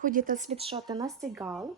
Худі та світшоти на стігал.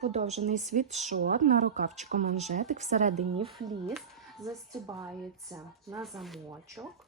Подовжений світшот на рукавчику манжетик, всередині фліс, застібається на замочок.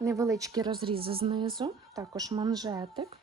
Невеличкі розрізи знизу, також манжетик.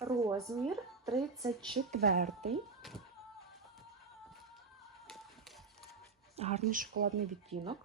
Розмір 34. Гарний шоколадний відтінок.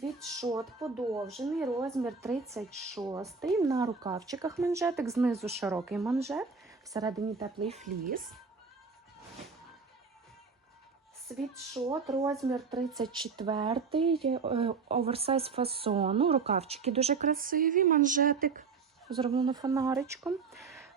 Світшот подовжений, розмір 36 на рукавчиках манжетик, знизу широкий манжет, всередині теплий фліс. Світшот, розмір 34, є, е, оверсайз фасону, рукавчики дуже красиві, манжетик зроблено фонаричком.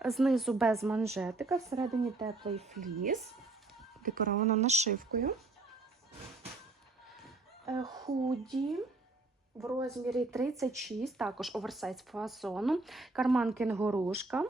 Знизу без манжетика, всередині теплий фліс, декоровано нашивкою. Е, Худі в розмірі 36, також оверсайз фасону, карман кенгурушка,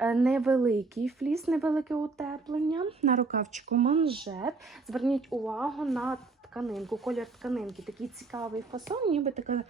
е, невеликий фліс, невелике утеплення, на рукавчику манжет. Зверніть увагу на тканинку, колір тканинки. Такий цікавий фасон, ніби така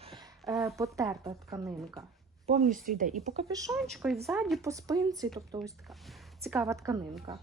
е, потерта тканинка. Повністю йде і по капюшончику, і взаді, по спинці, тобто ось така цікава тканинка.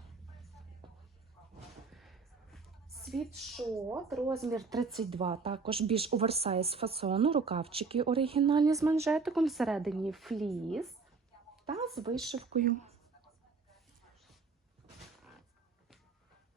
Світшот, розмір 32, також більш оверсайз фасону, рукавчики оригінальні з манжетиком, всередині фліс та з вишивкою.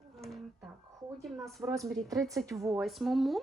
Е, Так, худі в нас в розмірі 38,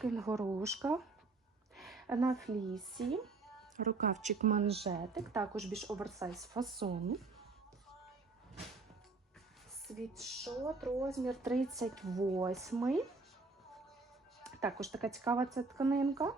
кенгурушка на флісі, рукавчик манжетик, також більш оверсайз фасону. Світшот, розмір 38. Також така цікава ця тканинка.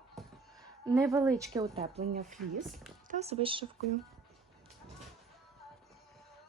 Невеличке утеплення фліс та з вишивкою.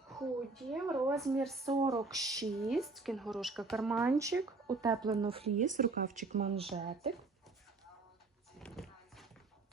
Худі, розмір 46, кінгурушка карманчик, утеплено фліс, рукавчик манжетик.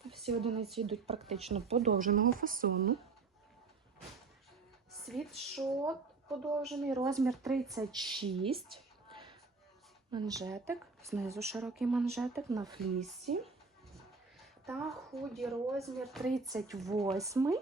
Всі одиниці йдуть практично подовженого фасону. Світшот подовжений, розмір 36. Манжетик, знизу широкий манжетик на флісі. Та худі розмір 38.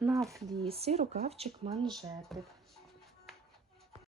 На флісі рукавчик манжетик.